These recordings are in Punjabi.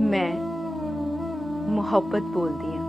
ਮੈਂ ਮੁਹੱਬਤ ਬੋਲਦੀ ਹਾਂ।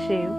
ਸ਼ਿਵ,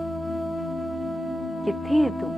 ਕਿੱਥੇ ਹੈ ਤੂੰ?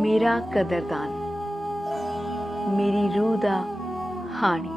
ਮੇਰਾ ਕਦਰਦਾਨ, ਮੇਰੀ ਰੂਹ ਦਾ ਹਾਣੀ।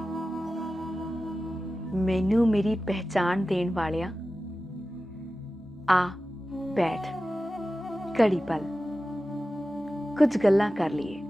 ਮੈਨੂੰ ਮੇਰੀ ਪਹਿਚਾਣ ਦੇਣ ਵਾਲਿਆ, ਆ ਬੈਠ, ਘੜੀ ਪਲ। ਕੁਝ ਗੱਲਾਂ ਕਰ ਲਈਏ।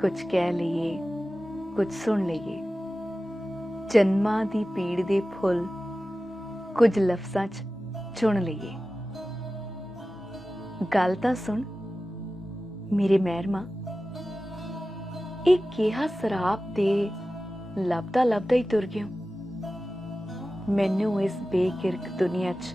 ਕੁਝ ਕਹਿ ਲਈਏ, ਕੁਝ ਸੁਣ ਲਈਏ। ਜਨਮਾਂ ਦੀ ਪੀੜ ਦੇ ਫੁੱਲ ਕੁਝ ਲਫ਼ਜ਼ਾਂ 'ਚ ਚੁਣ ਲਈਏ। ਗੱਲ ਤਾਂ ਸੁਣ, ਮੇਰੇ ਮਹਿਰਮਾ, ਇਹ ਕਿਹਾ ਸਰਾਪ ਤੇ ਲੱਭਦਾ ਲੱਭਦਾ ਹੀ ਤੁਰ ਗਿਆ ਮੈਨੂੰ ਇਸ ਬੇਕਿਰਕ ਦੁਨੀਆ 'ਚ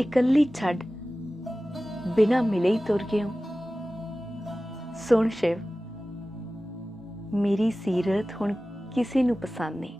ਇਕੱਲੀ ਛੱਡ ਬਿਨਾ ਮਿਲੇ ਹੀ ਤੁਰ ਗਿਆ ਸੁਣ ਸ਼ਿਵ, ਮੇਰੀ ਸੀਰਤ ਹੁਣ ਕਿਸੇ ਨੂੰ ਪਸੰਦ ਨਹੀਂ।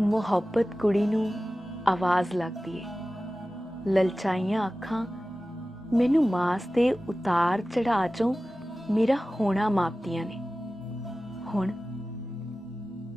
ਮੁਹੱਬਤ ਕੁੜੀ ਨੂੰ ਆਵਾਜ਼ ਲੱਗਦੀ ਏ। ਲਲਚਾਈਆਂ ਅੱਖਾਂ ਮੈਨੂੰ ਮਾਸ ਤੇ ਉਤਾਰ ਚੜਾ ਚੋਂ ਮੇਰਾ ਹੋਣਾ ਮਾਪਦੀਆਂ ਨੇ। ਹੁਣ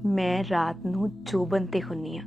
ਮੈਂ ਰਾਤ ਨੂੰ ਜੋਬਨ ਤੇ ਹੁੰਨੀ ਆ।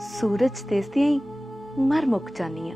ਸੂਰਜ ਦਿਸਦਿਆਂ ਹੀ ਮਰ ਮੁੱਕ ਜਾਨੀ ਆ।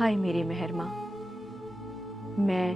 ਹਾਏ ਮੇਰੇ ਮਹਿਰਮਾ, ਮੈਂ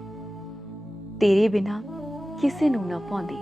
ਤੇਰੇ ਬਿਨਾ ਕਿਸੇ ਨੂੰ ਨਾ ਪਾਉਂਦੀ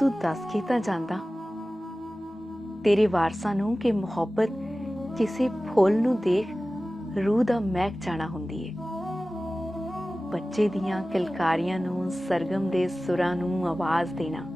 ਤੂੰ ਦੱਸ ਕੇ ਤਾਂ ਜਾਂਦਾ ਤੇਰੇ ਵਾਰਸਾਂ ਨੂੰ ਕਿ ਮੁਹੱਬਤ ਕਿਸੇ ਫੁੱਲ ਨੂੰ ਦੇਖ ਰੂਹ ਦਾ ਮਹਿਕ ਜਾਣਾ ਹੁੰਦੀ ਏ। ਬੱਚੇ ਦੀਆਂ ਕਿਲਕਾਰੀਆਂ ਨੂੰ, ਸਰਗਮ ਦੇ ਸੁਰਾਂ ਨੂੰ ਆਵਾਜ਼ ਦੇਣਾ।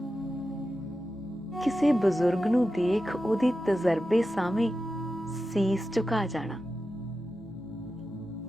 ਕਿਸੇ ਬਜ਼ੁਰਗ ਨੂੰ ਦੇਖ ਉਹਦੇ ਤਜਰਬੇ ਸਾਹਮਣੇ ਸੀਸ ਝੁਕਾ ਜਾਣਾ।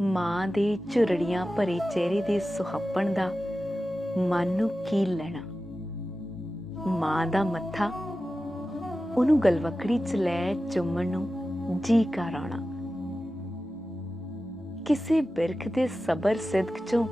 ਮਾਂ ਦੇ ਝੁਰੜੀਆਂ ਭਰੇ ਚਿਹਰੇ ਦੇ ਸੁਹੱਪਣ ਦਾ ਮਨ ਨੂੰ ਕੀਲ ਲੈਣਾ। ਮਾਂ ਦਾ ਮੱਥਾ, ਉਹਨੂੰ ਗਲਵਕੜੀ 'ਚ ਲੈ ਚੁੰਮਣ ਨੂੰ ਜੀ ਕਰ ਆਉਣਾ ਕਿਸੇ ਬਿਰਖ ਦੇ ਸਬਰ ਸਿਦਕ 'ਚੋਂ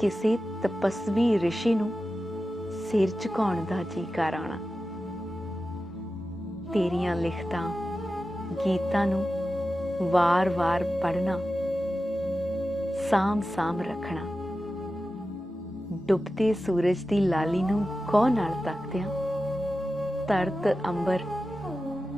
ਕਿਸੇ ਤਪਸਵੀ ઋષਿ ਨੂੰ ਸਿਰ ਝੁਕਾਉਣ ਦਾ ਜੀ ਕਰ ਆਉਣਾ ਤੇਰੀਆਂ ਲਿਖਤਾਂ, ਗੀਤਾਂ ਨੂੰ ਵਾਰ-ਵਾਰ ਪੜ੍ਹਨਾ ਸਾਮ-ਸਾਮ ਰੱਖਣਾ। ਡੁੱਬਦੇ ਸੂਰਜ ਦੀ ਲਾਲੀ ਨੂੰ ਕੋ ਨਾਲ ਤੱਕਦਿਆਂ ਤਰਤ ਅੰਬਰ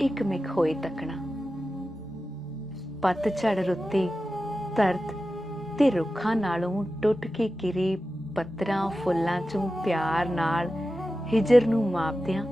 ਇੱਕ ਮਿਕ ਹੋਏ ਤੱਕਣਾ। ਪਤਝੜ ਰੁੱਤੇ ਤਰਤ ਤੇ ਰੁੱਖਾਂ ਨਾਲੋਂ ਟੁੱਟ ਕੇ ਕਿਰੇ ਪੱਤਰਾਂ ਫੁੱਲਾਂ ਚੋਂ ਪਿਆਰ ਨਾਲ ਹਿਜਰ ਨੂੰ ਮਾਪਦਿਆਂ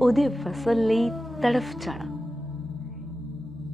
ਉਹਦੇ ਫਸਲ ਲਈ ਤੜਫ ਜਾਣਾ।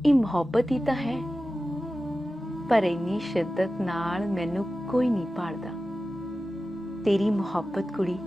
ਇਹ ਮੁਹੱਬਤ ਹੀ ਤਾਂ ਹੈ, ਪਰ ਇੰਨੀ ਸ਼ਿੱਦਤ ਨਾਲ ਮੈਨੂੰ ਕੋਈ ਨਹੀਂ ਭਾਲਦਾ। ਤੇਰੀ ਮੁਹੱਬਤ ਕੁੜੀ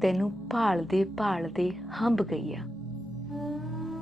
ਤੈਨੂੰ ਭਾਲਦੇ ਭਾਲਦੇ ਹੰਬ ਗਈ ਆ।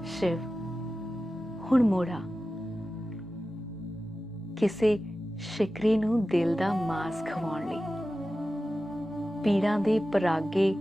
ਸ਼ਿਵ, ਹੁਣ ਮੋੜਾ ਕਿਸੇ ਸ਼ਿਕਰੀ ਨੂੰ ਦਿਲ ਦਾ ਮਾਸ ਖਵਾਉਣ ਲਈ। ਪੀੜਾਂ ਦੇ ਪਰਾਗੇ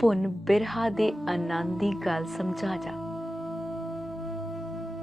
ਭੁੰਨ ਬਿਰਹਾ ਦੇ ਆਨੰਦ ਦੀ ਗੱਲ ਸਮਝਾ ਜਾ।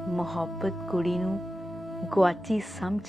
ਮੁਹੱਬਤ ਕੁੜੀ ਨੂੰ ਗੁਆਚੀ ਸਮਝ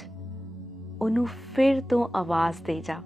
ਉਹਨੂੰ ਫਿਰ ਤੋਂ ਆਵਾਜ਼ ਦੇ ਜਾ।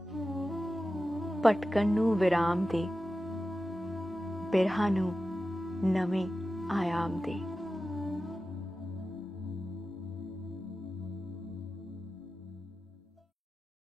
ਭਟਕਣ ਨੂੰ ਵਿਰਾਮ ਦੇ। ਬਿਰਹਾ ਨੂੰ ਨਵੇਂ ਆਯਾਮ ਦੇ।